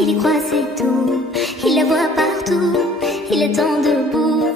il y croit c'est tout, il la voit partout, il est attend debout.